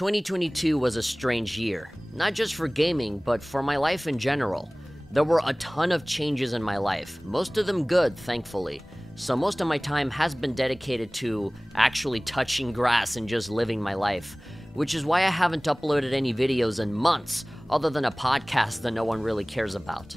2022 was a strange year, not just for gaming, but for my life in general. There were a ton of changes in my life, most of them good, thankfully. So most of my time has been dedicated to actually touching grass and just living my life, which is why I haven't uploaded any videos in months, other than a podcast that no one really cares about.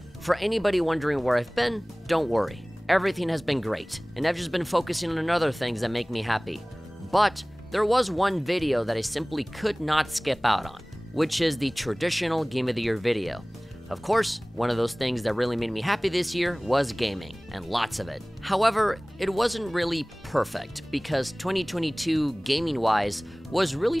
For anybody wondering where I've been, don't worry. Everything has been great, and I've just been focusing on other things that make me happy. But there was one video that I simply could not skip out on, which is the traditional Game of the Year video. Of course, one of those things that really made me happy this year was gaming, and lots of it. However, it wasn't really perfect, because 2022, gaming wise, was really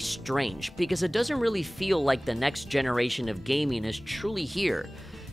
strange, because it doesn't really feel like the next generation of gaming is truly here.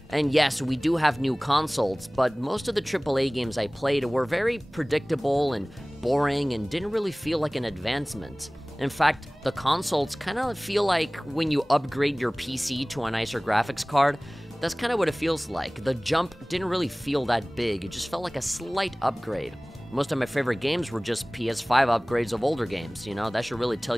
And yes, we do have new consoles, but most of the AAA games I played were very predictable and boring and didn't really feel like an advancement. In fact, the consoles kind of feel like when you upgrade your PC to a nicer graphics card, that's kind of what it feels like. The jump didn't really feel that big, it just felt like a slight upgrade. Most of my favorite games were just PS5 upgrades of older games, you know, that should really tell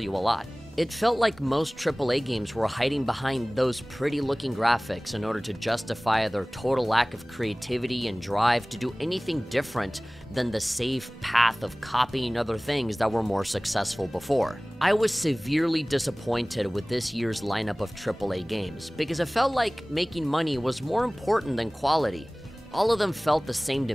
you a lot. It felt like most AAA games were hiding behind those pretty looking graphics in order to justify their total lack of creativity and drive to do anything different than the safe path of copying other things that were more successful before. I was severely disappointed with this year's lineup of AAA games because it felt like making money was more important than quality. All of them felt the same to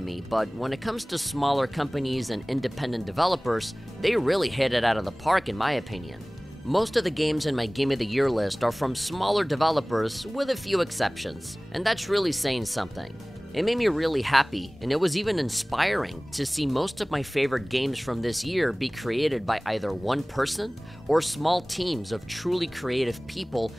me, but when it comes to smaller companies and independent developers, they really hit it out of the park in my opinion. Most of the games in my Game of the Year list are from smaller developers, with a few exceptions, and that's really saying something. It made me really happy, and it was even inspiring to see most of my favorite games from this year be created by either one person or small teams of truly creative people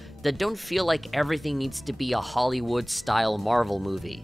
that don't feel like everything needs to be a Hollywood style Marvel movie.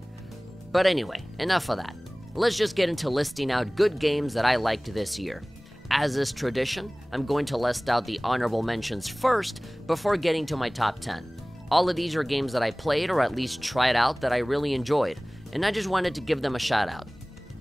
But anyway, enough of that. Let's just get into listing out good games that I liked this year. As is tradition, I'm going to list out the honorable mentions first before getting to my top 10. All of these are games that I played or at least tried out that I really enjoyed, and I just wanted to give them a shout out.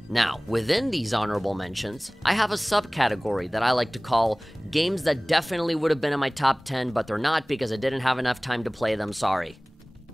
Now, within these honorable mentions, I have a subcategory that I like to call games that definitely would have been in my top 10, but they're not because I didn't have enough time to play them, sorry.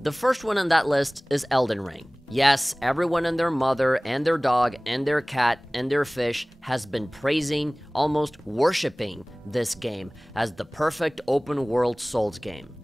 The first one on that list is Elden Ring. Yes, everyone and their mother and their dog and their cat and their fish has been praising, almost worshipping this game as the perfect open world Souls game.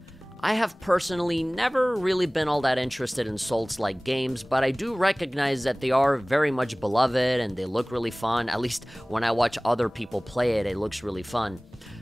I have personally never really been all that interested in Souls like games, but I do recognize that they are very much beloved and they look really fun. At least when I watch other people play it, it looks really fun.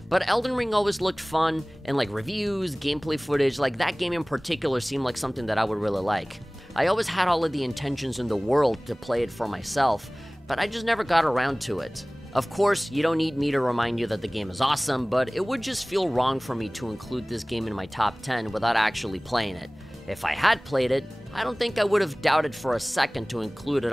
But Elden Ring always looked fun, and like reviews, gameplay footage, like that game in particular seemed like something that I would really like. I always had all of the intentions in the world to play it for myself, but I just never got around to it. Of course, you don't need me to remind you that the game is awesome, but it would just feel wrong for me to include this game in my top 10 without actually playing it. If I had played it, I don't think I would have doubted for a second to include it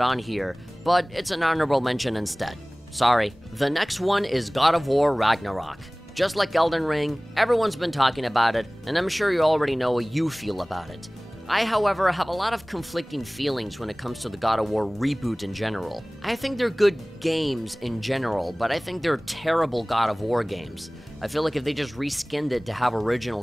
on here, but it's an honorable mention instead. Sorry. The next one is God of War Ragnarok. Just like Elden Ring, everyone's been talking about it, and I'm sure you already know what you feel about it. I, however, have a lot of conflicting feelings when it comes to the God of War reboot in general. I think they're good games in general, but I think they're terrible God of War games. I feel like if they just reskinned it to have original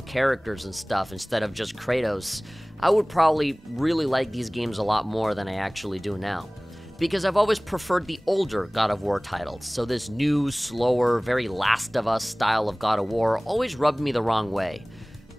characters and stuff instead of just Kratos, I would probably really like these games a lot more than I actually do now. Because I've always preferred the older God of War titles, so this new, slower, very Last of Us style of God of War always rubbed me the wrong way.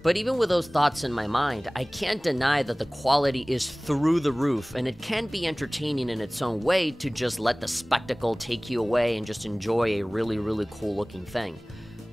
But even with those thoughts in my mind, I can't deny that the quality is through the roof, and it can be entertaining in its own way to just let the spectacle take you away and just enjoy a really, really cool looking thing.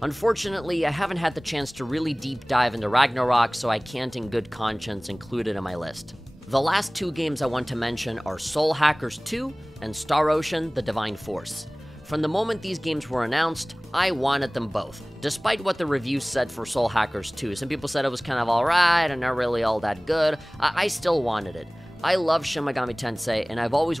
Unfortunately, I haven't had the chance to really deep dive into Ragnarok, so I can't in good conscience include it in my list. The last two games I want to mention are Soul Hackers 2 and Star Ocean The Divine Force. From the moment these games were announced, I wanted them both, despite what the reviews said for Soul Hackers 2. Some people said it was kind of alright and not really all that good. I, I still wanted it. I love Shin Megami Tensei, and I've always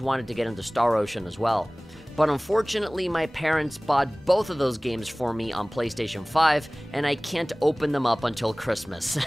wanted to get into Star Ocean as well. But unfortunately my parents bought both of those games for me on PlayStation 5, and I can't open them up until Christmas.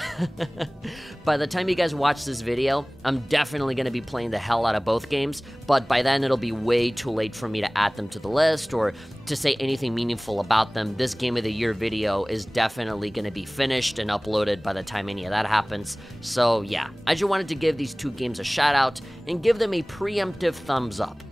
by the time you guys watch this video, I'm definitely going to be playing the hell out of both games, but by then it'll be way too late for me to add them to the list or to say anything meaningful about them. This Game of the Year video is definitely going to be finished and uploaded by the time any of that happens. So yeah, I just wanted to give these two games a shout out and give them a preemptive thumbs up.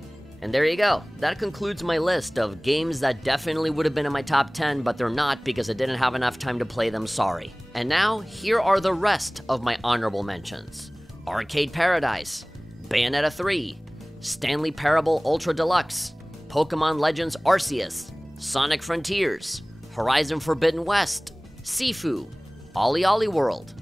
And there you go. That concludes my list of games that definitely would have been in my top 10, but they're not because I didn't have enough time to play them, sorry. And now, here are the rest of my honorable mentions. Arcade Paradise, Bayonetta 3, Stanley Parable Ultra Deluxe, Pokemon Legends Arceus, Sonic Frontiers, Horizon Forbidden West, Sifu, OlliOlli World,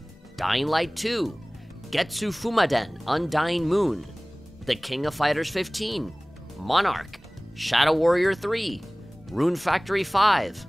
Dying Light 2, Getsu Fumaden Undying Moon, The King of Fighters 15, Monark, Shadow Warrior 3, Rune Factory 5,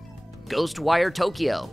Ghostwire Tokyo,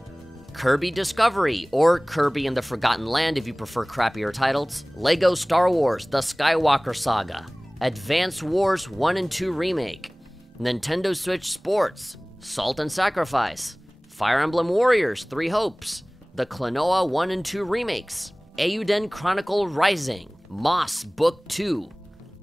Kirby Discovery, or Kirby in the Forgotten Land if you prefer crappier titles, LEGO Star Wars The Skywalker Saga, Advance Wars 1 and 2 Remake, Nintendo Switch Sports, Salt and Sacrifice, Fire Emblem Warriors 3 Hopes, the Klonoa 1 and 2 remakes, Eiyuden Chronicle Rising, Moss Book 2,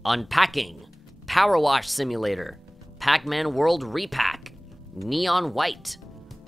Unpacking, Power Wash Simulator, Pac Man World Re-Pac, Neon White,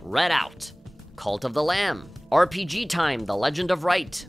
Red Out, Cult of the Lamb, RPG Time The Legend of Wright,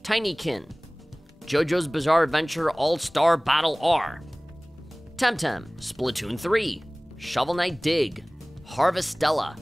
Tinykin, JoJo's Bizarre Adventure All Star Battle R, Temtem, Splatoon 3, Shovel Knight Dig, Harvestella,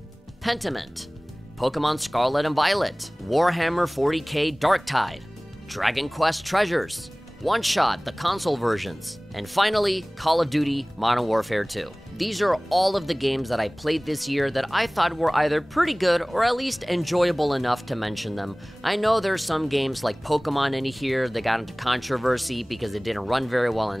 Pentiment, Pokemon Scarlet and Violet, Warhammer 40k Darktide, Dragon Quest Treasures, One Shot, the console versions, and finally, Call of Duty Modern Warfare 2. These are all of the games that I played this year that I thought were either pretty good or at least enjoyable enough to mention them. I know there's some games like Pokemon in here that got into controversy because it didn't run very well on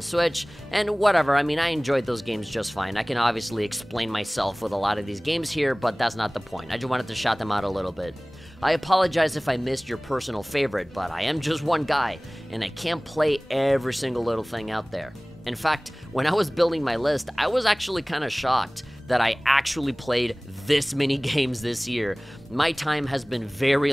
Switch, and whatever, I mean, I enjoyed those games just fine. I can obviously explain myself with a lot of these games here, but that's not the point. I just wanted to shout them out a little bit. I apologize if I missed your personal favorite, but I am just one guy, and I can't play every single little thing out there. In fact, when I was building my list, I was actually kind of shocked that I actually played this many games this year. My time has been very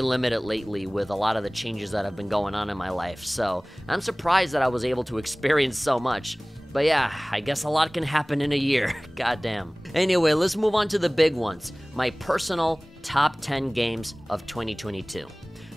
limited lately with a lot of the changes that have been going on in my life, so I'm surprised that I was able to experience so much. But yeah, I guess a lot can happen in a year. Goddamn. Anyway, let's move on to the big ones. My personal top 10 games of 2022.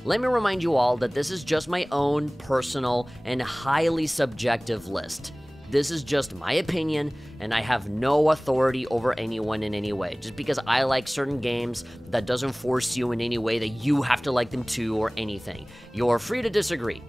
Let me remind you all that this is just my own personal and highly subjective list. This is just my opinion, and I have no authority over anyone in any way. Just because I like certain games, that doesn't force you in any way that you have to like them too or anything. You're free to disagree.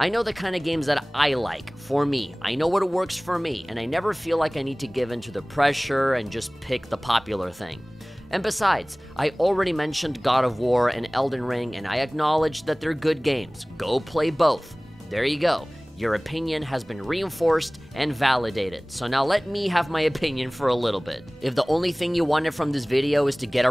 I know the kind of games that I like for me. I know what works for me, and I never feel like I need to give in to the pressure and just pick the popular thing. And besides, I already mentioned God of War and Elden Ring, and I acknowledge that they're good games. Go play both. There you go. Your opinion has been reinforced and validated. So now let me have my opinion for a little bit. If the only thing you wanted from this video is to get a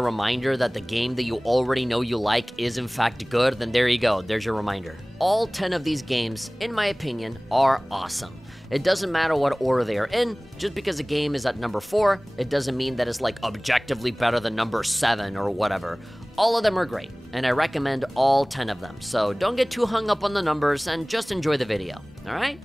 reminder that the game that you already know you like is in fact good, then there you go, there's your reminder. All 10 of these games, in my opinion, are awesome. It doesn't matter what order they are in, just because a game is at number 4, it doesn't mean that it's like objectively better than number 7 or whatever. All of them are great, and I recommend all 10 of them, so don't get too hung up on the numbers and just enjoy the video, alright?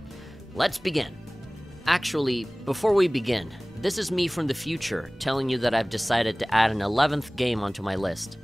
Let's begin. Actually, before we begin, this is me from the future telling you that I've decided to add an 11th game onto my list.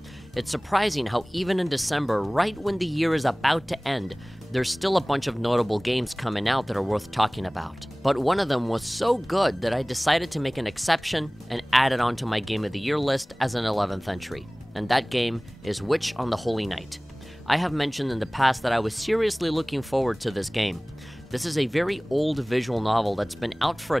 It's surprising how even in December, right when the year is about to end, there's still a bunch of notable games coming out that are worth talking about. But one of them was so good that I decided to make an exception and add it onto my Game of the Year list as an 11th entry and that game is Witch on the Holy Night. I have mentioned in the past that I was seriously looking forward to this game. This is a very old visual novel that's been out for a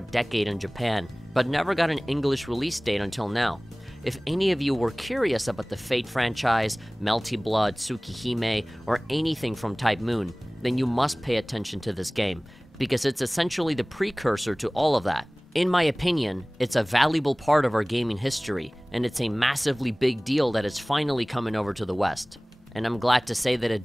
decade in Japan, but never got an English release date until now. If any of you were curious about the Fate franchise, Melty Blood, Tsukihime, or anything from Type Moon, then you must pay attention to this game, because it's essentially the precursor to all of that. In my opinion, it's a valuable part of our gaming history, and it's a massively big deal that it's finally coming over to the West. And I'm glad to say that it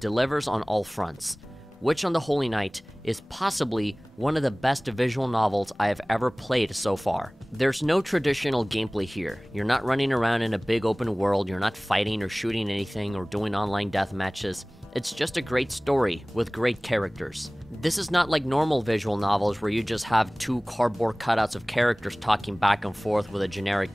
delivers on all fronts. Witch on the Holy Night is possibly one of the best visual novels I have ever played so far. There's no traditional gameplay here. You're not running around in a big open world, you're not fighting or shooting anything or doing online death matches. It's just a great story with great characters. This is not like normal visual novels where you just have two cardboard cutouts of characters talking back and forth with a generic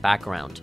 background.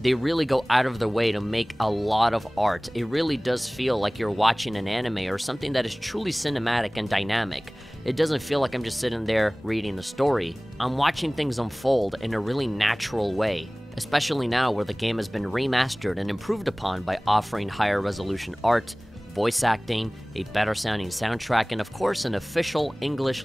They really go out of their way to make a lot of art. It really does feel like you're watching an anime or something that is truly cinematic and dynamic. It doesn't feel like I'm just sitting there reading the story. I'm watching things unfold in a really natural way, especially now where the game has been remastered and improved upon by offering higher resolution art, voice acting, a better sounding soundtrack, and of course an official English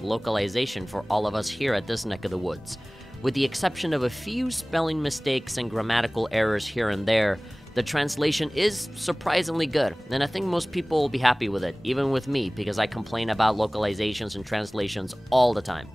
localization for all of us here at this neck of the woods. With the exception of a few spelling mistakes and grammatical errors here and there, the translation is surprisingly good, and I think most people will be happy with it, even with me, because I complain about localizations and translations all the time.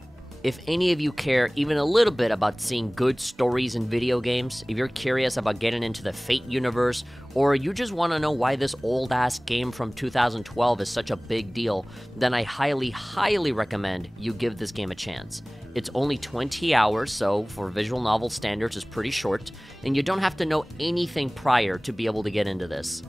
If any of you care even a little bit about seeing good stories in video games, if you're curious about getting into the Fate universe, or you just want to know why this old ass game from 2012 is such a big deal, then I highly, highly recommend you give this game a chance. It's only 20 hours, so for visual novel standards, it's pretty short, and you don't have to know anything prior to be able to get into this.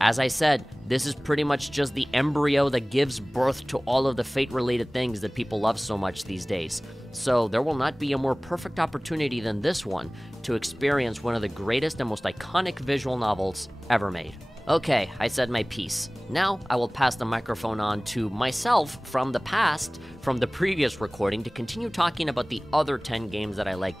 As I said, this is pretty much just the embryo that gives birth to all of the fate related things that people love so much these days. So there will not be a more perfect opportunity than this one to experience one of the greatest and most iconic visual novels ever made. Okay, I said my piece. Now I will pass the microphone on to myself from the past, from the previous recording, to continue talking about the other 10 games that I like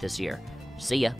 this year. See ya.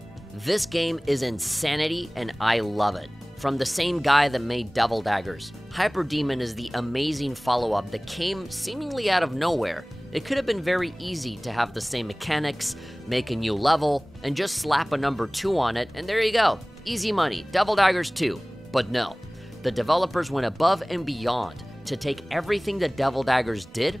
This game is insanity and I love it from the same guy that made Devil Daggers. Hyper Demon is the amazing follow up that came seemingly out of nowhere. It could have been very easy to have the same mechanics, make a new level, and just slap a number 2 on it, and there you go. Easy money, Devil Daggers 2. But no, the developers went above and beyond to take everything that Devil Daggers did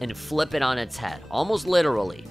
and flip it on its head, almost literally.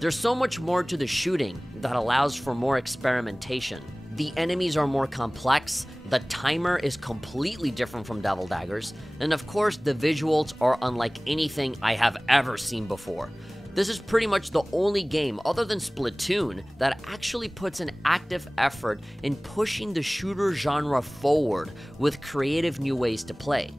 There's so much more to the shooting that allows for more experimentation. The enemies are more complex, the timer is completely different from Devil Daggers, and of course, the visuals are unlike anything I have ever seen before. This is pretty much the only game, other than Splatoon, that actually puts an active effort in pushing the shooter genre forward with creative new ways to play.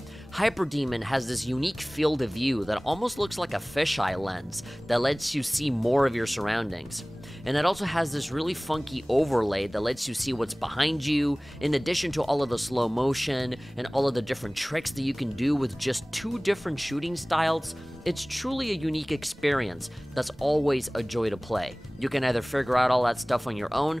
Hyper Demon has this unique field of view that almost looks like a fisheye lens that lets you see more of your surroundings. And it also has this really funky overlay that lets you see what's behind you, in addition to all of the slow motion and all of the different tricks that you can do with just two different shooting styles. It's truly a unique experience that's always a joy to play. You can either figure out all that stuff on your own,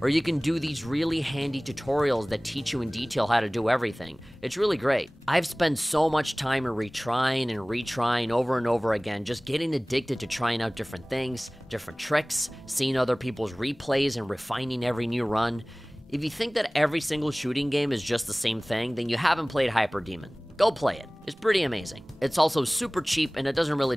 or you can do these really handy tutorials that teach you in detail how to do everything. It's really great. I've spent so much time in retrying and retrying over and over again, just getting addicted to trying out different things, different tricks, seeing other people's replays and refining every new run. If you think that every single shooting game is just the same thing, then you haven't played Hyper Demon. Go play it. It's pretty amazing. It's also super cheap and it doesn't really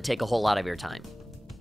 take a whole lot of your time.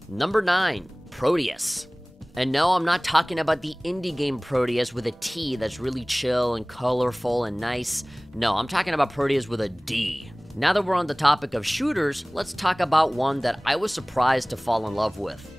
Number 9, Prodeus. And no, I'm not talking about the indie game Proteus with a T that's really chill and colorful and nice. No, I'm talking about Prodeus with a D. Now that we're on the topic of shooters, let's talk about one that I was surprised to fall in love with.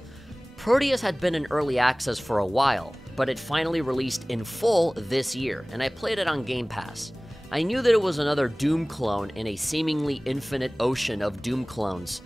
Prodeus had been in early access for a while, but it finally released in full this year, and I played it on Game Pass. I knew that it was another Doom clone in a seemingly infinite ocean of Doom clones.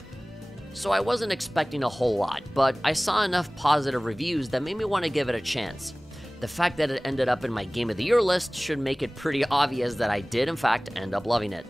So I wasn't expecting a whole lot, but I saw enough positive reviews that made me want to give it a chance. The fact that it ended up in my Game of the Year list should make it pretty obvious that I did in fact end up loving it.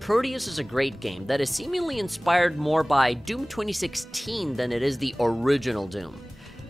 Prodeus is a great game that is seemingly inspired more by Doom 2016 than it is the original Doom.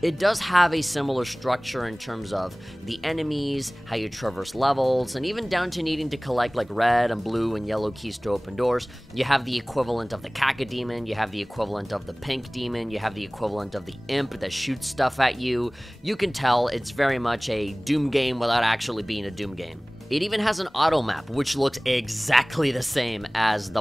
It does have a similar structure in terms of the enemies, how you traverse levels, and even down to needing to collect like red and blue and yellow keys to open doors. You have the equivalent of the Cacodemon, you have the equivalent of the Pink Demon, you have the equivalent of the Imp that shoots stuff at you. You can tell it's very much a Doom game without actually being a Doom game. It even has an auto map, which looks exactly the same as the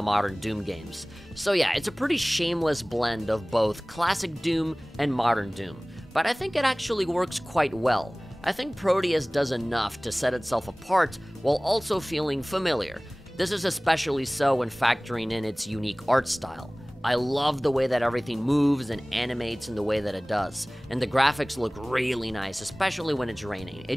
modern Doom games. So yeah, it's a pretty shameless blend of both classic Doom and modern Doom but I think it actually works quite well. I think Prodeus does enough to set itself apart while also feeling familiar. This is especially so when factoring in its unique art style. I love the way that everything moves and animates in the way that it does. And the graphics look really nice, especially when it's raining. It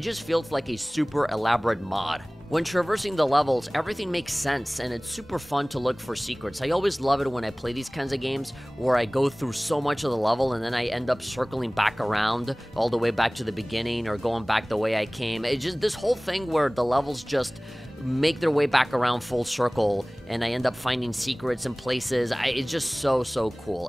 just feels like a super elaborate mod. When traversing the levels, everything makes sense and it's super fun to look for secrets. I always love it when I play these kinds of games where I go through so much of the level and then I end up circling back around all the way back to the beginning or going back the way I came. It just this whole thing where the levels just make their way back around full circle and I end up finding secrets and places. I, it's just so, so cool.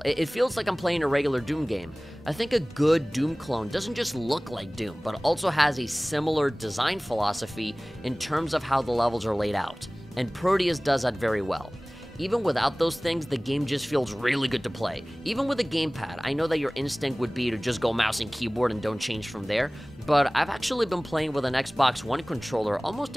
It, it feels like I'm playing a regular Doom game. I think a good Doom clone doesn't just look like Doom, but also has a similar design philosophy in terms of how the levels are laid out. And Prodeus does that very well. Even without those things, the game just feels really good to play. Even with a gamepad, I know that your instinct would be to just go mouse and keyboard and don't change from there, but I've actually been playing with an Xbox One controller almost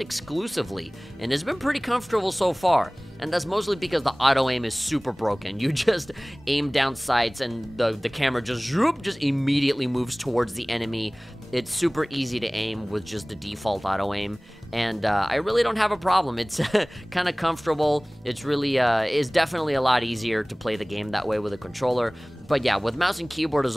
exclusively, and it's been pretty comfortable so far. And that's mostly because the auto aim is super broken. You just aim down sights and the, the camera just zoop, just immediately moves towards the enemy. It's super easy to aim with just the default auto aim, and uh, I really don't have a problem. It's kind of comfortable. It's really, uh, is definitely a lot easier to play the game that way with a controller. But yeah, with mouse and keyboard is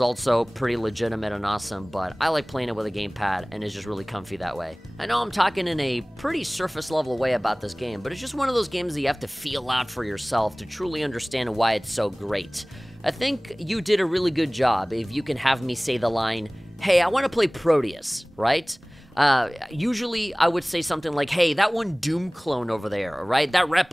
also pretty legitimate and awesome, but I like playing it with a gamepad, and it's just really comfy that way. I know I'm talking in a pretty surface level way about this game, but it's just one of those games that you have to feel out for yourself to truly understand why it's so great. I think you did a really good job if you can have me say the line, hey, I want to play Prodeus, right? Uh, usually I would say something like, hey, that one Doom clone over there, right? That rep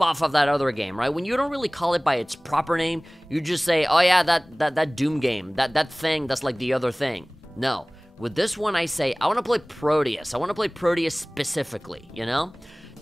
off of that other game, right? When you don't really call it by its proper name, you just say, oh yeah, that, that, that Doom game, that, that thing that's like the other thing. No. With this one, I say, I want to play Prodeus. I want to play Prodeus specifically, you know?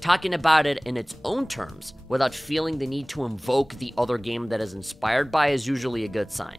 Talking about it in its own terms, without feeling the need to invoke the other game that is inspired by, is usually a good sign.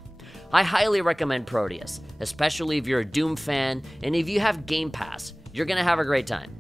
I highly recommend Prodeus, especially if you're a Doom fan and if you have Game Pass, you're gonna have a great time.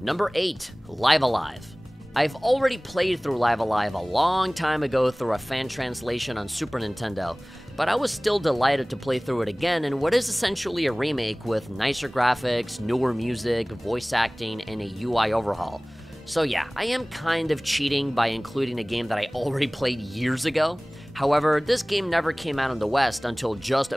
Number 8, Live A Live. I've already played through Live A Live a long time ago through a fan translation on Super Nintendo, but I was still delighted to play through it again in what is essentially a remake with nicer graphics, newer music, voice acting, and a UI overhaul. So yeah, I am kind of cheating by including a game that I already played years ago, However, this game never came out in the West until just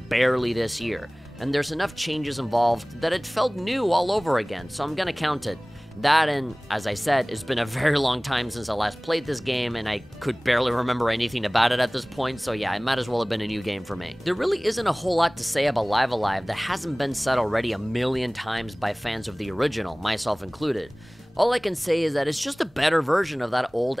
barely this year, and there's enough changes involved that it felt new all over again, so I'm gonna count it. That and, as I said, it's been a very long time since I last played this game, and I could barely remember anything about it at this point, so yeah, it might as well have been a new game for me. There really isn't a whole lot to say about Live A Live that hasn't been said already a million times by fans of the original, myself included. All I can say is that it's just a better version of that old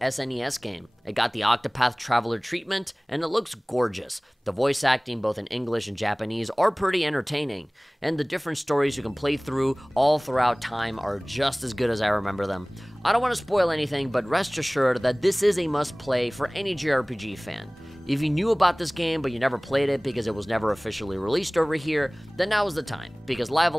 SNES game. It got the Octopath Traveler treatment, and it looks gorgeous. The voice acting, both in English and Japanese, are pretty entertaining, and the different stories you can play through all throughout time are just as good as I remember them. I don't want to spoil anything, but rest assured that this is a must play for any JRPG fan. If you knew about this game but you never played it because it was never officially released over here, then now is the time, because Live A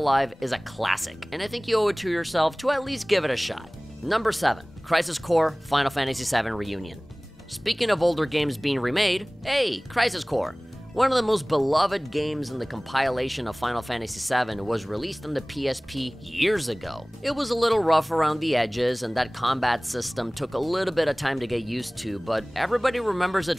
Live is a classic, and I think you owe it to yourself to at least give it a shot. Number 7, Crisis Core Final Fantasy VII Reunion. Speaking of older games being remade, hey, Crisis Core. One of the most beloved games in the compilation of Final Fantasy VII was released on the PSP years ago. It was a little rough around the edges, and that combat system took a little bit of time to get used to, but everybody remembers it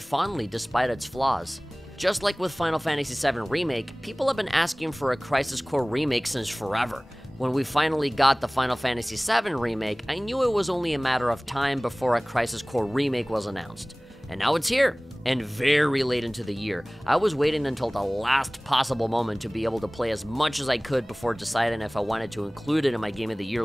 fondly despite its flaws. Just like with Final Fantasy VII Remake, people have been asking for a Crisis Core remake since forever. When we finally got the Final Fantasy VII Remake, I knew it was only a matter of time before a Crisis Core remake was announced. And now it's here and very late into the year. I was waiting until the last possible moment to be able to play as much as I could before deciding if I wanted to include it in my Game of the Year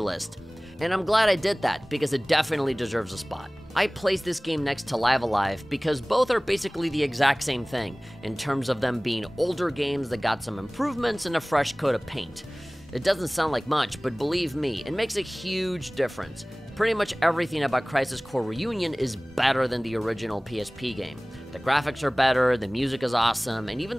list. And I'm glad I did that, because it definitely deserves a spot. I placed this game next to Live A Live because both are basically the exact same thing, in terms of them being older games that got some improvements and a fresh coat of paint. It doesn't sound like much, but believe me, it makes a huge difference. Pretty much everything about Crisis Core Reunion is better than the original PSP game. The graphics are better, the music is awesome, and even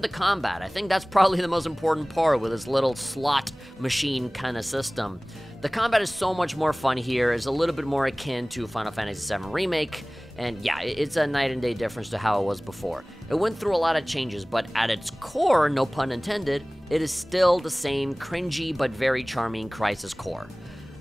the combat. I think that's probably the most important part with this little slot machine kind of system. The combat is so much more fun here, it's a little bit more akin to Final Fantasy VII Remake, and yeah, it's a night and day difference to how it was before. It went through a lot of changes, but at its core, no pun intended, it is still the same cringy but very charming Crisis Core.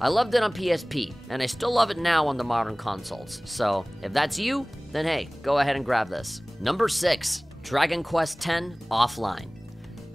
I loved it on PSP, and I still love it now on the modern consoles. So, if that's you, then hey, go ahead and grab this. Number 6, Dragon Quest X Offline.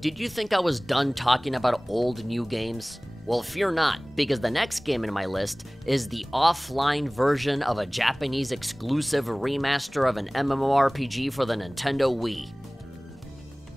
Did you think I was done talking about old new games? Well, fear not, because the next game in my list is the offline version of a Japanese exclusive remaster of an MMORPG for the Nintendo Wii.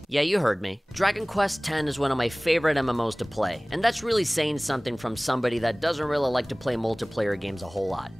Yeah, you heard me. Dragon Quest X is one of my favorite MMOs to play, and that's really saying something from somebody that doesn't really like to play multiplayer games a whole lot.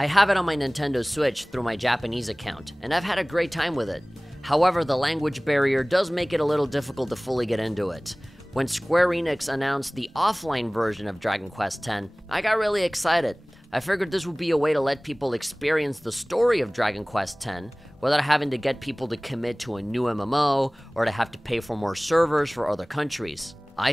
I have it on my Nintendo Switch through my Japanese account, and I've had a great time with it. However, the language barrier does make it a little difficult to fully get into it. When Square Enix announced the offline version of Dragon Quest X, I got really excited. I figured this would be a way to let people experience the story of Dragon Quest X without having to get people to commit to a new MMO or to have to pay for more servers for other countries. I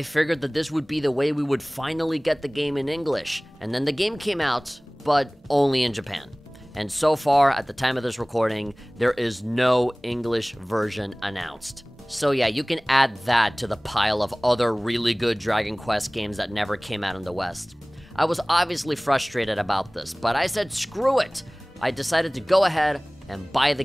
figured that this would be the way we would finally get the game in English, and then the game came out, but only in Japan. And so far, at the time of this recording, there is no English version announced. So yeah, you can add that to the pile of other really good Dragon Quest games that never came out in the West. I was obviously frustrated about this, but I said screw it! I decided to go ahead and buy the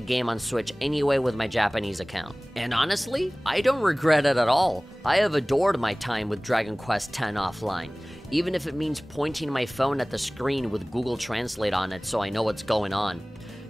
game on Switch anyway with my Japanese account. And honestly, I don't regret it at all. I have adored my time with Dragon Quest X offline, even if it means pointing my phone at the screen with Google Translate on it so I know what's going on.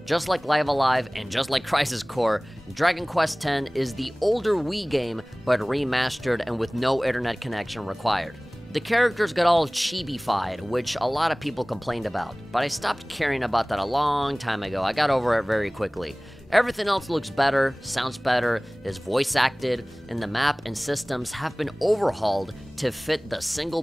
Just like Live A Live and just like Crisis Core, Dragon Quest X is the older Wii game, but remastered and with no internet connection required. The characters got all chibi-fied, which a lot of people complained about, but I stopped caring about that a long time ago. I got over it very quickly. Everything else looks better, sounds better, is voice acted, and the map and systems have been overhauled to fit the single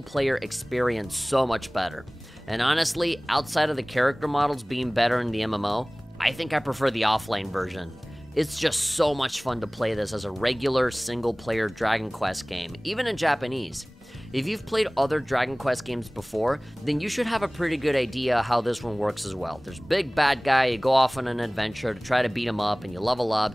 player experience so much better. And honestly, outside of the character models being better in the MMO, I think I prefer the offline version. It's just so much fun to play this as a regular single player Dragon Quest game, even in Japanese. If you've played other Dragon Quest games before, then you should have a pretty good idea how this one works as well. There's big bad guy, you go off on an adventure to try to beat him up and you level up,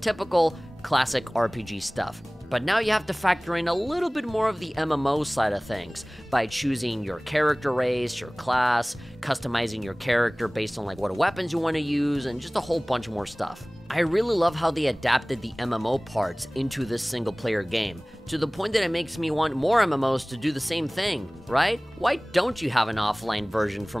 typical classic RPG stuff. But now you have to factor in a little bit more of the MMO side of things by choosing your character race, your class, customizing your character based on like what weapons you want to use, and just a whole bunch more stuff. I really love how they adapted the MMO parts into this single player game, to the point that it makes me want more MMOs to do the same thing, right? Why don't you have an offline version for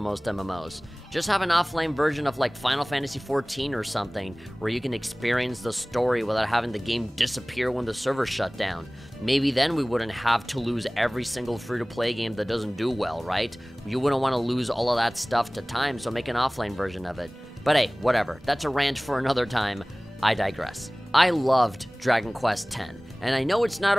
most MMOs? Just have an offline version of like Final Fantasy XIV or something, where you can experience the story without having the game disappear when the server shut down. Maybe then we wouldn't have to lose every single free-to-play game that doesn't do well, right? You wouldn't want to lose all of that stuff to time, so make an offline version of it. But hey, whatever. That's a rant for another time. I digress. I loved Dragon Quest X and I know it's not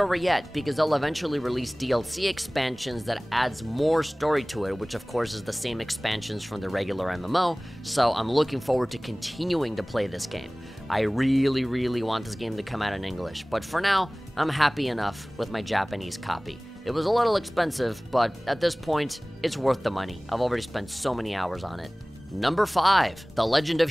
over yet because they'll eventually release DLC expansions that adds more story to it, which of course is the same expansions from the regular MMO, so I'm looking forward to continuing to play this game. I really, really want this game to come out in English, but for now, I'm happy enough with my Japanese copy. It was a little expensive, but at this point, it's worth the money. I've already spent so many hours on it. Number 5, The Legend of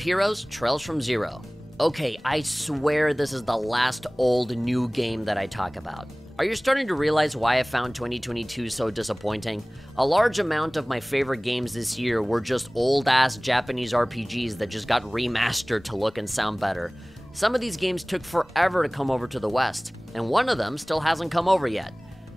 Heroes Trails from Zero. Okay, I swear this is the last old new game that I talk about. Are you starting to realize why I found 2022 so disappointing? A large amount of my favorite games this year were just old ass Japanese RPGs that just got remastered to look and sound better. Some of these games took forever to come over to the West, and one of them still hasn't come over yet.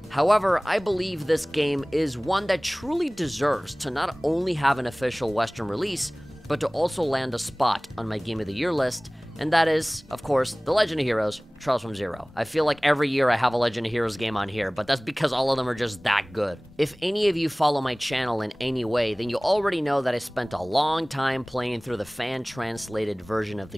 However, I believe this game is one that truly deserves to not only have an official Western release, but to also land a spot on my Game of the Year list and that is, of course, The Legend of Heroes, Trails from Zero. I feel like every year I have a Legend of Heroes game on here, but that's because all of them are just that good. If any of you follow my channel in any way, then you already know that I spent a long time playing through the fan-translated version of the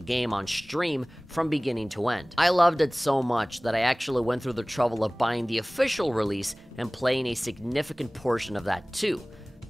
game on stream from beginning to end. I loved it so much that I actually went through the trouble of buying the official release and playing a significant portion of that too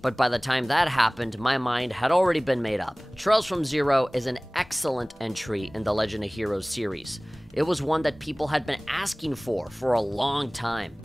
but by the time that happened, my mind had already been made up. Trails from Zero is an excellent entry in the Legend of Heroes series. It was one that people had been asking for for a long time.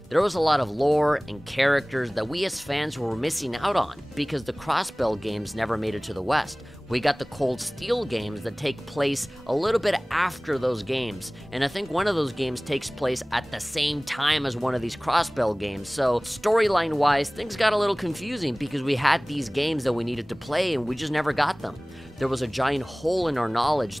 There was a lot of lore and characters that we as fans were missing out on because the Crossbell games never made it to the West. We got the Cold Steel games that take place a little bit after those games, and I think one of those games takes place at the same time as one of these Crossbell games. So, storyline wise, things got a little confusing because we had these games that we needed to play and we just never got them. There was a giant hole in our knowledge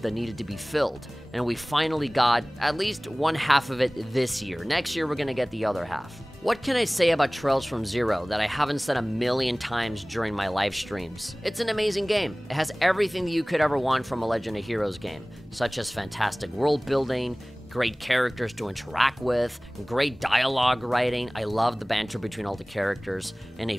that needed to be filled and we finally got at least one half of it this year. Next year, we're gonna get the other half. What can I say about Trails from Zero that I haven't said a million times during my live streams? It's an amazing game. It has everything that you could ever want from a Legend of Heroes game, such as fantastic world building, great characters to interact with, great dialogue writing. I love the banter between all the characters, and a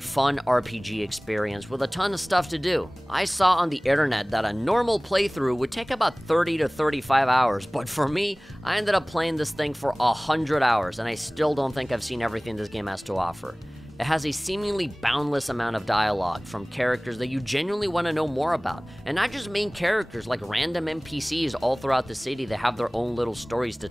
fun RPG experience with a ton of stuff to do. I saw on the internet that a normal playthrough would take about 30 to 35 hours, but for me, I ended up playing this thing for 100 hours, and I still don't think I've seen everything this game has to offer. It has a seemingly boundless amount of dialogue from characters that you genuinely want to know more about, and not just main characters like random NPCs all throughout the city that have their own little stories to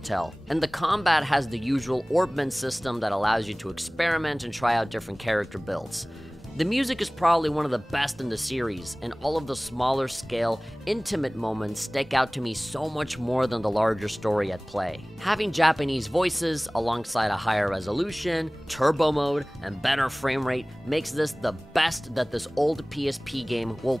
tell. And the combat has the usual orbment system that allows you to experiment and try out different character builds. The music is probably one of the best in the series, and all of the smaller scale, intimate moments stick out to me so much more than the larger story at play. Having Japanese voices alongside a higher resolution, turbo mode, and better frame rate makes this the best that this old PSP game will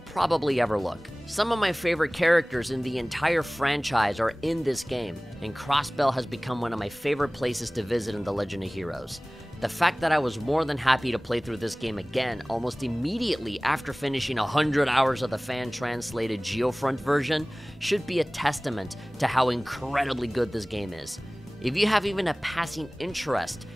probably ever look. Some of my favorite characters in the entire franchise are in this game, and Crossbell has become one of my favorite places to visit in The Legend of Heroes. The fact that I was more than happy to play through this game again almost immediately after finishing 100 hours of the fan translated Geofront version should be a testament to how incredibly good this game is. If you have even a passing interest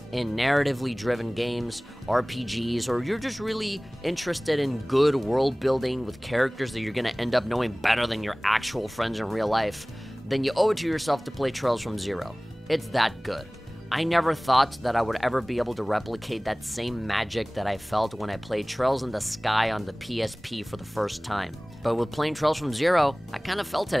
in narratively driven games, RPGs, or you're just really interested in good world building with characters that you're going to end up knowing better than your actual friends in real life, then you owe it to yourself to play Trails from Zero. It's that good. I never thought that I would ever be able to replicate that same magic that I felt when I played Trails in the Sky on the PSP for the first time. But with playing Trails from Zero, I kind of felt it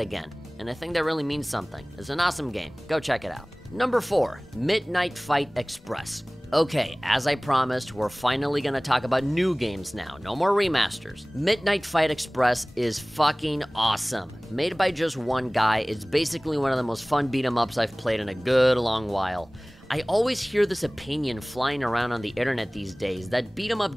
again, and I think that really means something. It's an awesome game. Go check it out. Number 4, Midnight Fight Express. Okay, as I promised, we're finally gonna talk about new games now, no more remasters. Midnight Fight Express is fucking awesome. Made by just one guy, it's basically one of the most fun beat 'em ups I've played in a good long while. I always hear this opinion flying around on the internet these days that beat 'em up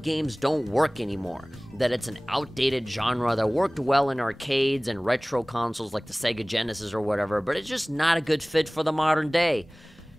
games don't work anymore, that it's an outdated genre that worked well in arcades and retro consoles like the Sega Genesis or whatever, but it's just not a good fit for the modern day.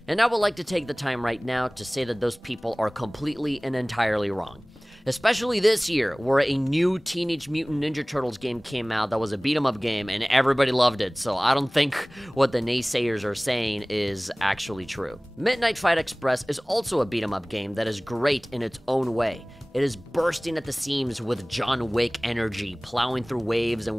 And I would like to take the time right now to say that those people are completely and entirely wrong. Especially this year, where a new Teenage Mutant Ninja Turtles game came out that was a beat 'em up game and everybody loved it, so I don't think what the naysayers are saying is actually true. Midnight Fight Express is also a beat 'em up game that is great in its own way. It is bursting at the seams with John Wick energy, plowing through waves and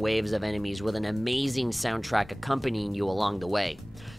waves of enemies with an amazing soundtrack accompanying you along the way.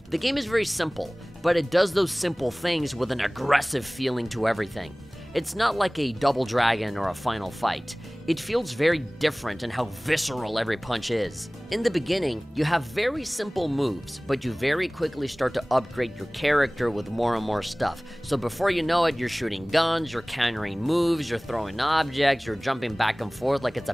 The game is very simple, but it does those simple things with an aggressive feeling to everything. It's not like a Double Dragon or a Final Fight. It feels very different in how visceral every punch is. In the beginning, you have very simple moves, but you very quickly start to upgrade your character with more and more stuff. So before you know it, you're shooting guns, you're countering moves, you're throwing objects, you're jumping back and forth like it's a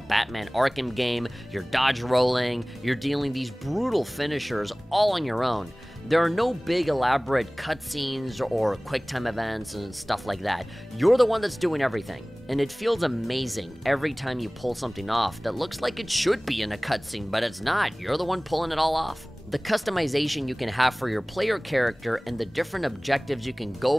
Batman Arkham game, you're dodge rolling, you're dealing these brutal finishers all on your own. There are no big elaborate cutscenes or quick time events and stuff like that. You're the one that's doing everything. And it feels amazing every time you pull something off that looks like it should be in a cutscene, but it's not. You're the one pulling it all off the customization you can have for your player character and the different objectives you can go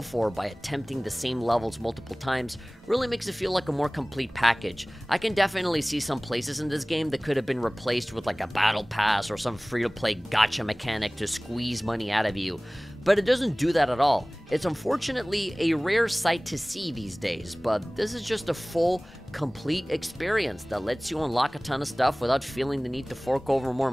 for by attempting the same levels multiple times really makes it feel like a more complete package. I can definitely see some places in this game that could have been replaced with like a battle pass or some free-to-play gacha mechanic to squeeze money out of you, but it doesn't do that at all. It's unfortunately a rare sight to see these days, but this is just a full, complete experience that lets you unlock a ton of stuff without feeling the need to fork over more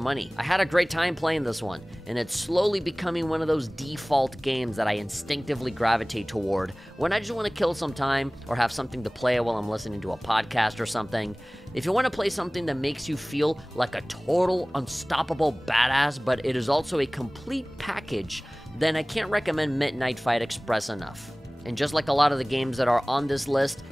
money. I had a great time playing this one, and it's slowly becoming one of those default games that I instinctively gravitate toward when I just want to kill some time or have something to play while I'm listening to a podcast or something. If you want to play something that makes you feel like a total unstoppable badass, but it is also a complete package, then I can't recommend Midnight Fight Express enough. And just like a lot of the games that are on this list,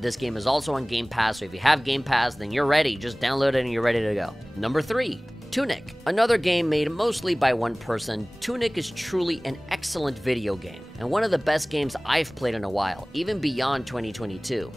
this game is also on Game Pass, so if you have Game Pass, then you're ready. Just download it and you're ready to go. Number 3, Tunic. Another game made mostly by one person, Tunic is truly an excellent video game, and one of the best games I've played in a while, even beyond 2022.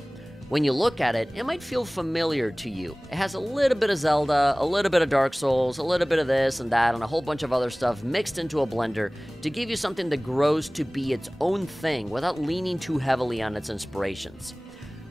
When you look at it, it might feel familiar to you. It has a little bit of Zelda, a little bit of Dark Souls, a little bit of this and that, and a whole bunch of other stuff mixed into a blender to give you something that grows to be its own thing without leaning too heavily on its inspirations.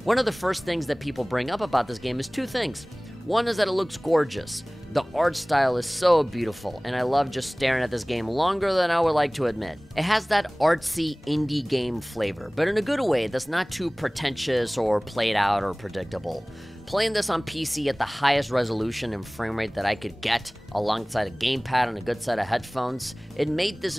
One of the first things that people bring up about this game is two things. One is that it looks gorgeous. The art style is so beautiful, and I love just staring at this game longer than I would like to admit. It has that artsy indie game flavor, but in a good way that's not too pretentious or played out or predictable. Playing this on PC at the highest resolution and frame rate that I could get, alongside a gamepad and a good set of headphones, it made this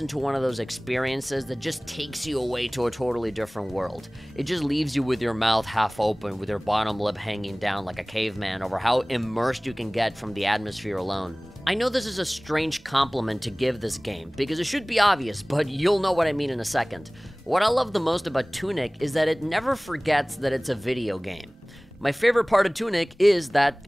into one of those experiences that just takes you away to a totally different world. It just leaves you with your mouth half open, with your bottom lip hanging down like a caveman over how immersed you can get from the atmosphere alone. I know this is a strange compliment to give this game, because it should be obvious, but you'll know what I mean in a second. What I love the most about Tunic is that it never forgets that it's a video game. My favorite part of Tunic is that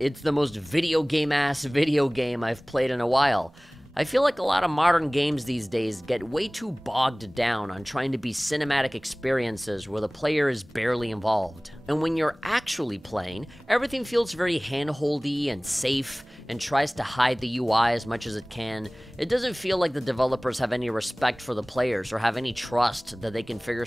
it's the most video game ass video game I've played in a while. I feel like a lot of modern games these days get way too bogged down on trying to be cinematic experiences where the player is barely involved. And when you're actually playing, everything feels very handholdy and safe and tries to hide the UI as much as it can. It doesn't feel like the developers have any respect for the players or have any trust that they can figure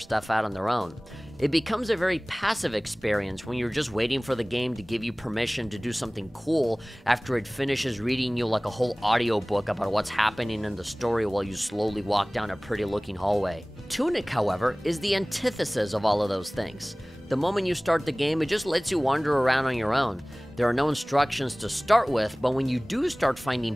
stuff out on their own. It becomes a very passive experience when you're just waiting for the game to give you permission to do something cool after it finishes reading you like a whole audiobook about what's happening in the story while you slowly walk down a pretty looking hallway. Tunic, however, is the antithesis of all of those things. The moment you start the game, it just lets you wander around on your own. There are no instructions to start with, but when you do start finding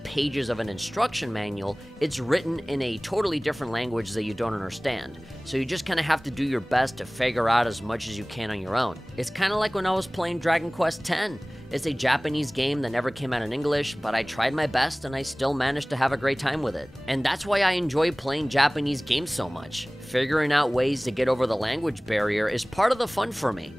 pages of an instruction manual, it's written in a totally different language that you don't understand. So you just kind of have to do your best to figure out as much as you can on your own. It's kind of like when I was playing Dragon Quest X. It's a Japanese game that never came out in English, but I tried my best and I still managed to have a great time with it. And that's why I enjoy playing Japanese games so much. Figuring out ways to get over the language barrier is part of the fun for me,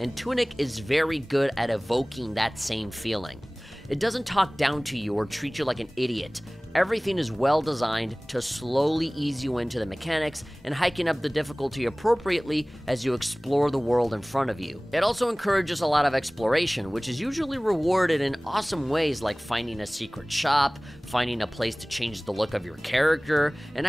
and Tunic is very good at evoking that same feeling. It doesn't talk down to you or treat you like an idiot. Everything is well designed to slowly ease you into the mechanics and hiking up the difficulty appropriately as you explore the world in front of you. It also encourages a lot of exploration, which is usually rewarded in awesome ways like finding a secret shop, finding a place to change the look of your character, and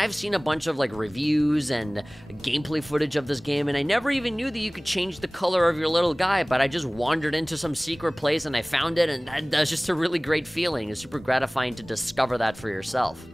I've seen a bunch of like reviews and gameplay footage of this game and I never even knew that you could change the color of your little guy, but I just wandered into some secret place and I found it and that, that's just a really great feeling. It's super gratifying to discover that for yourself.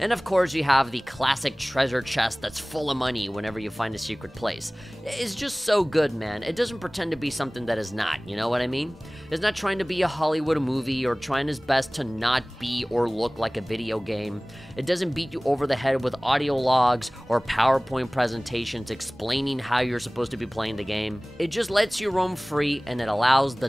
And of course, you have the classic treasure chest that's full of money whenever you find a secret place. It's just so good, man. It doesn't pretend to be something that is not, you know what I mean? It's not trying to be a Hollywood movie or trying its best to not be or look like a video game. It doesn't beat you over the head with audio logs or PowerPoint presentations explaining how you're supposed to be playing the game. It just lets you roam free and it allows the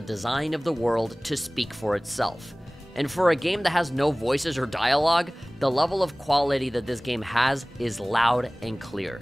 design of the world to speak for itself. And for a game that has no voices or dialogue, the level of quality that this game has is loud and clear.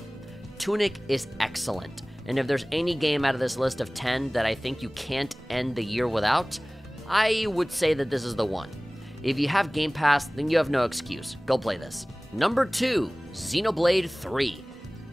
Tunic is excellent, and if there's any game out of this list of 10 that I think you can't end the year without, I would say that this is the one. If you have Game Pass, then you have no excuse. Go play this. Number 2, Xenoblade 3.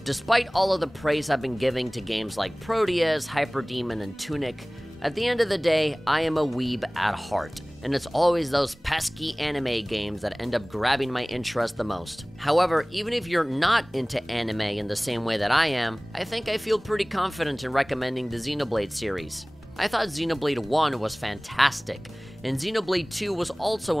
Despite all of the praise I've been giving to games like Prodeus, Hyperdemon, and Tunic, at the end of the day, I am a weeb at heart and it's always those pesky anime games that end up grabbing my interest the most. However, even if you're not into anime in the same way that I am, I think I feel pretty confident in recommending the Xenoblade series. I thought Xenoblade 1 was fantastic, and Xenoblade 2 was also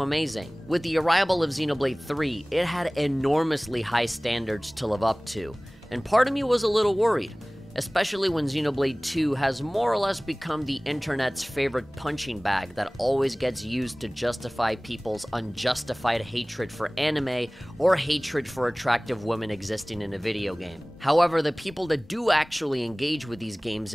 amazing. With the arrival of Xenoblade 3, it had enormously high standards to live up to, and part of me was a little worried especially when Xenoblade 2 has more or less become the internet's favorite punching bag that always gets used to justify people's unjustified hatred for anime or hatred for attractive women existing in a video game. However, the people that do actually engage with these games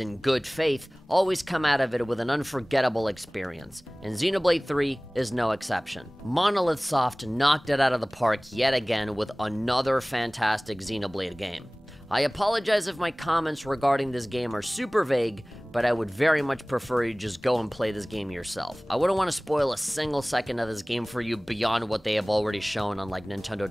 in good faith always come out of it with an unforgettable experience, and Xenoblade 3 is no exception. Monolith Soft knocked it out of the park yet again with another fantastic Xenoblade game. I apologize if my comments regarding this game are super vague, but I would very much prefer you just go and play this game yourself. I wouldn't want to spoil a single second of this game for you beyond what they have already shown on like Nintendo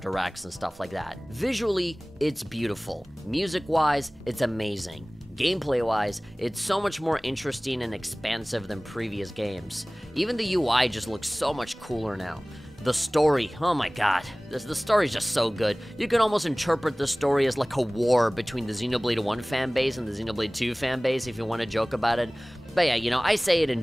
Directs and stuff like that. Visually, it's beautiful. Music-wise, it's amazing. Gameplay-wise, it's so much more interesting and expansive than previous games. Even the UI just looks so much cooler now. The story, oh my god, this, the story is just so good. You can almost interpret the story as like a war between the Xenoblade 1 fanbase and the Xenoblade 2 fanbase if you want to joke about it. But yeah, you know, I say it in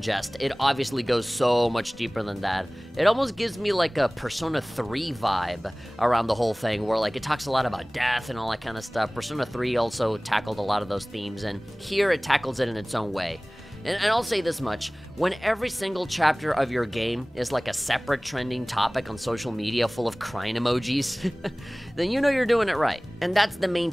jest. It obviously goes so much deeper than that. It almost gives me like a Persona 3 vibe around the whole thing, where like it talks a lot about death and all that kind of stuff. Persona 3 also tackled a lot of those themes, and here it tackles it in its own way. And, and, I'll say this much when every single chapter of your game is like a separate trending topic on social media full of crying emojis, then you know you're doing it right. And that's the main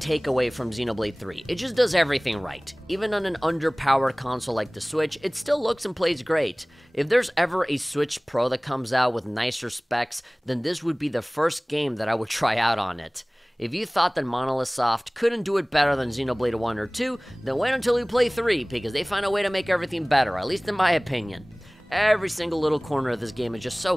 takeaway from Xenoblade 3. It just does everything right. Even on an underpowered console like the Switch, it still looks and plays great. If there's ever a Switch Pro that comes out with nicer specs, then this would be the first game that I would try out on it. If you thought that Monolith Soft couldn't do it better than Xenoblade 1 or 2, then wait until you play 3, because they find a way to make everything better, at least in my opinion. Every single little corner of this game is just so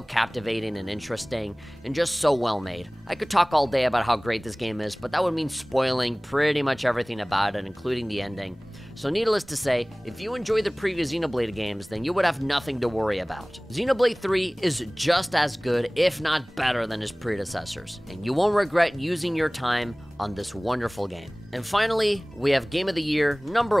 captivating and interesting, and just so well made. I could talk all day about how great this game is, but that would mean spoiling pretty much everything about it, including the ending. So needless to say, if you enjoy the previous Xenoblade games, then you would have nothing to worry about. Xenoblade 3 is just as good, if not better than his predecessors, and you won't regret using your time on this wonderful game. And finally, we have Game of the Year number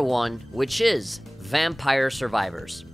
one, which is Vampire Survivors.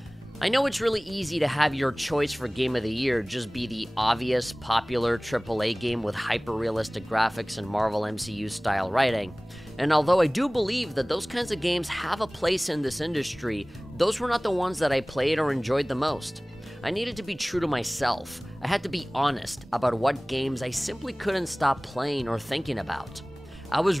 I know it's really easy to have your choice for Game of the Year just be the obvious, popular AAA game with hyper-realistic graphics and Marvel MCU style writing, and although I do believe that those kinds of games have a place in this industry, those were not the ones that I played or enjoyed the most. I needed to be true to myself. I had to be honest about what games I simply couldn't stop playing or thinking about. I was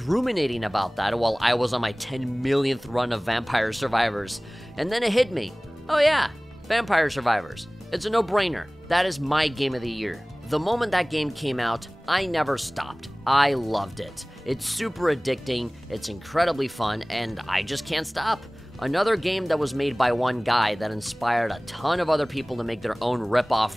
ruminating about that while I was on my 10 millionth run of Vampire Survivors, and then it hit me. Oh yeah, Vampire Survivors. It's a no-brainer. That is my game of the year. The moment that game came out, I never stopped. I loved it. It's super addicting, it's incredibly fun, and I just can't stop. Another game that was made by one guy that inspired a ton of other people to make their own rip-off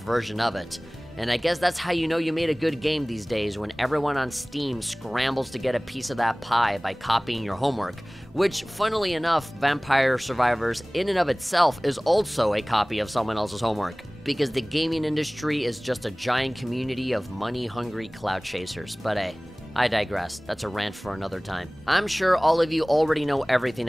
version of it. And I guess that's how you know you made a good game these days when everyone on Steam scrambles to get a piece of that pie by copying your homework. Which, funnily enough, Vampire Survivors in and of itself is also a copy of someone else's homework. Because the gaming industry is just a giant community of money-hungry cloud chasers. But hey, I digress. That's a rant for another time. I'm sure all of you already know everything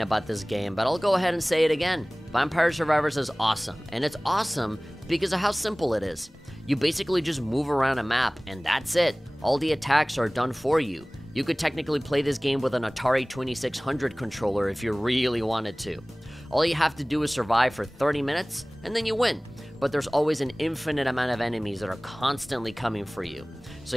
about this game, but I'll go ahead and say it again. Vampire Survivors is awesome, and it's awesome because of how simple it is. You basically just move around a map, and that's it. All the attacks are done for you. You could technically play this game with an Atari 2600 controller if you really wanted to. All you have to do is survive for 30 minutes, and then you win but there's always an infinite amount of enemies that are constantly coming for you. So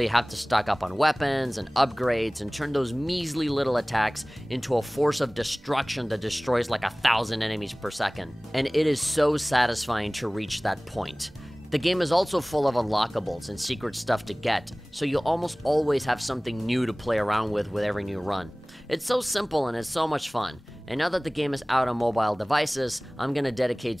you have to stock up on weapons and upgrades and turn those measly little attacks into a force of destruction that destroys like a thousand enemies per second. And it is so satisfying to reach that point. The game is also full of unlockables and secret stuff to get, so you'll almost always have something new to play around with with every new run. It's so simple and it's so much fun, and now that the game is out on mobile devices, I'm gonna dedicate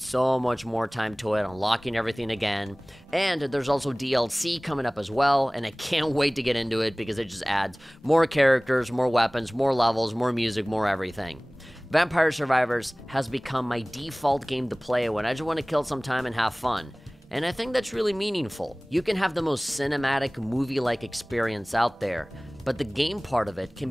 so much more time to it, unlocking everything again. And there's also DLC coming up as well, and I can't wait to get into it because it just adds more characters, more weapons, more levels, more music, more everything. Vampire Survivors has become my default game to play when I just want to kill some time and have fun. And I think that's really meaningful. You can have the most cinematic, movie-like experience out there, but the game part of it can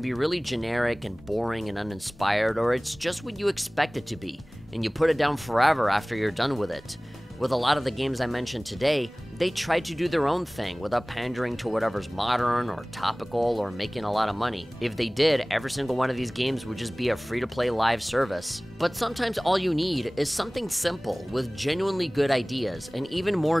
be really generic and boring and uninspired, or it's just what you expect it to be, and you put it down forever after you're done with it. With a lot of the games I mentioned today, they tried to do their own thing without pandering to whatever's modern or topical or making a lot of money. If they did, every single one of these games would just be a free-to-play live service. But sometimes all you need is something simple with genuinely good ideas and even more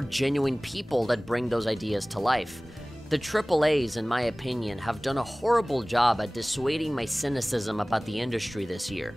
genuine people that bring those ideas to life. The AAAs, in my opinion, have done a horrible job at dissuading my cynicism about the industry this year.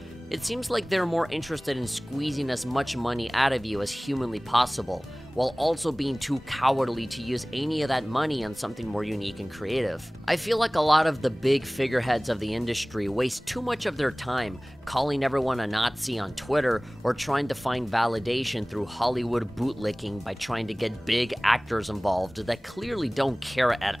It seems like they're more interested in squeezing as much money out of you as humanly possible, while also being too cowardly to use any of that money on something more unique and creative. I feel like a lot of the big figureheads of the industry waste too much of their time calling everyone a Nazi on Twitter or trying to find validation through Hollywood bootlicking by trying to get big actors involved that clearly don't care at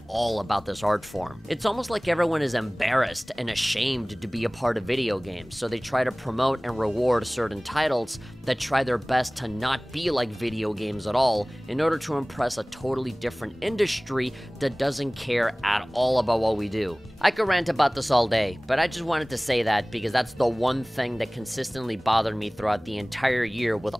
all about this art form. It's almost like everyone is embarrassed and ashamed to be a part of video games, so they try to promote and reward certain titles that try their best to not be like video games at all in order to impress a totally different industry that doesn't care at all about what we do. I could rant about this all day, but I just wanted to say that because that's the one thing that consistently bothered me throughout the entire year with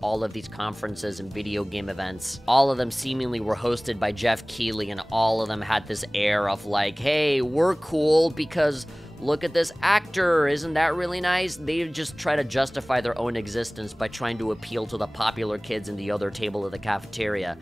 all of these conferences and video game events. All of them seemingly were hosted by Geoff Keighley, and all of them had this air of like, hey, we're cool because look at this actor, isn't that really nice? They just try to justify their own existence by trying to appeal to the popular kids in the other table of the cafeteria.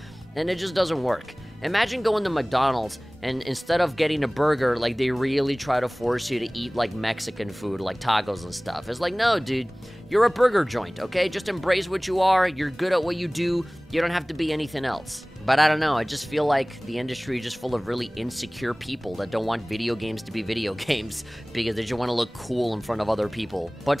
And it just doesn't work. Imagine going to McDonald's and instead of getting a burger, like they really try to force you to eat like Mexican food, like tacos and stuff. It's like, no, dude, you're a burger joint, okay? Just embrace what you are. You're good at what you do. You don't have to be anything else. But I don't know, I just feel like the industry is just full of really insecure people that don't want video games to be video games because they just want to look cool in front of other people. But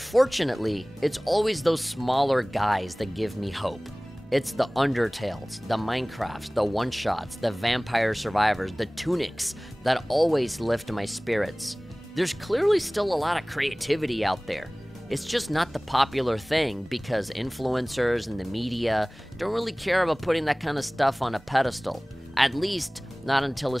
fortunately, it's always those smaller guys that give me hope. It's the Undertales, the Minecrafts, the One Shots, the Vampire Survivors, the Tunics that always lift my spirits. There's clearly still a lot of creativity out there. It's just not the popular thing because influencers and the media don't really care about putting that kind of stuff on a pedestal. At least, not until it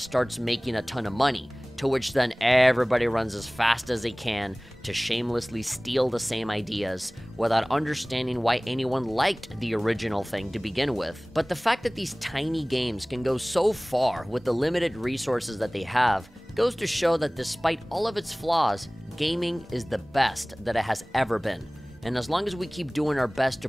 starts making a ton of money, to which then everybody runs as fast as they can to shamelessly steal the same ideas without understanding why anyone liked the original thing to begin with. But the fact that these tiny games can go so far with the limited resources that they have goes to show that despite all of its flaws, gaming is the best that it has ever been. And as long as we keep doing our best to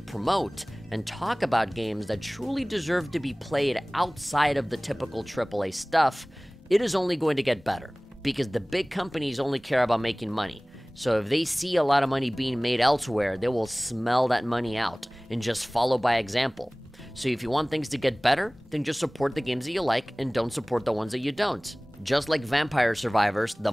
promote and talk about games that truly deserve to be played outside of the typical AAA stuff, it is only going to get better. Because the big companies only care about making money. So if they see a lot of money being made elsewhere, they will smell that money out and just follow by example. So if you want things to get better, then just support the games that you like and don't support the ones that you don't. Just like Vampire Survivors, the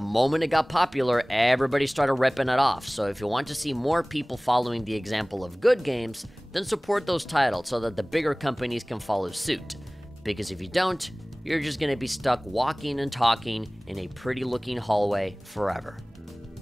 moment it got popular, everybody started ripping it off. So if you want to see more people following the example of good games, then support those titles so that the bigger companies can follow suit. Because if you don't, you're just gonna be stuck walking and talking in a pretty looking hallway forever.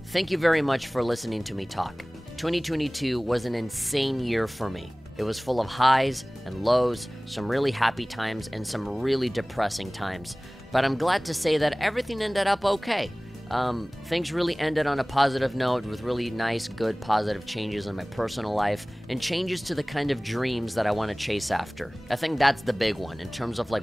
Thank you very much for listening to me talk. 2022 was an insane year for me. It was full of highs and lows, some really happy times, and some really depressing times. But I'm glad to say that everything ended up okay. Um, things really ended on a positive note with really nice, good, positive changes in my personal life and changes to the kind of dreams that I want to chase after. I think that's the big one in terms of like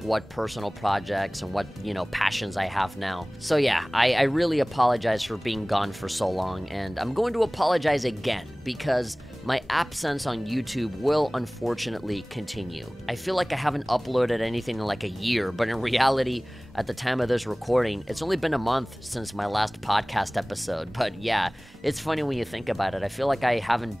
what personal projects and what, you know, passions I have now. So yeah, I, I really apologize for being gone for so long and I'm going to apologize again because my absence on YouTube will unfortunately continue. I feel like I haven't uploaded anything in like a year, but in reality, at the time of this recording, it's only been a month since my last podcast episode. But yeah, it's funny when you think about it. I feel like I haven't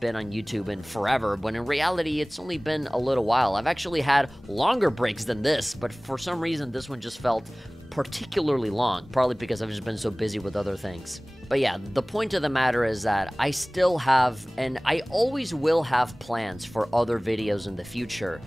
been on YouTube in forever, but in reality, it's only been a little while. I've actually had longer breaks than this, but for some reason, this one just felt particularly long, probably because I've just been so busy with other things. But yeah, the point of the matter is that I still have, and I always will have plans for other videos in the future,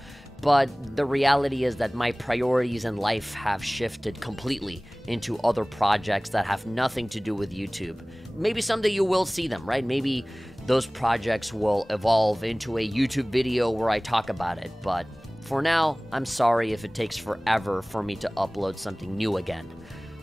but the reality is that my priorities in life have shifted completely into other projects that have nothing to do with YouTube. Maybe someday you will see them, right? Maybe those projects will evolve into a YouTube video where I talk about it, but for now, I'm sorry if it takes forever for me to upload something new again.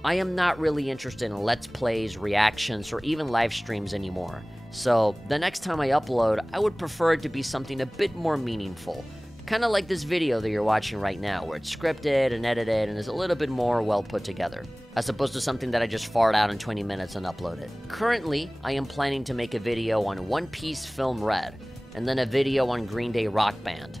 I am not really interested in Let's Plays, reactions, or even live streams anymore. So, the next time I upload, I would prefer it to be something a bit more meaningful. Kind of like this video that you're watching right now, where it's scripted and edited and is a little bit more well put together, as opposed to something that I just fart out in 20 minutes and upload it. Currently, I am planning to make a video on One Piece Film Red, and then a video on Green Day Rock Band.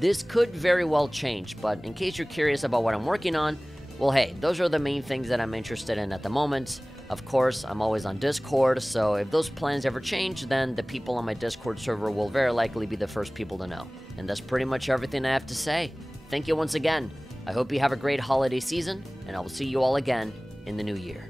This could very well change, but in case you're curious about what I'm working on, well, hey, those are the main things that I'm interested in at the moment. Of course, I'm always on Discord, so if those plans ever change, then the people on my Discord server will very likely be the first people to know. And that's pretty much everything I have to say. Thank you once again. I hope you have a great holiday season, and I will see you all again in the new year.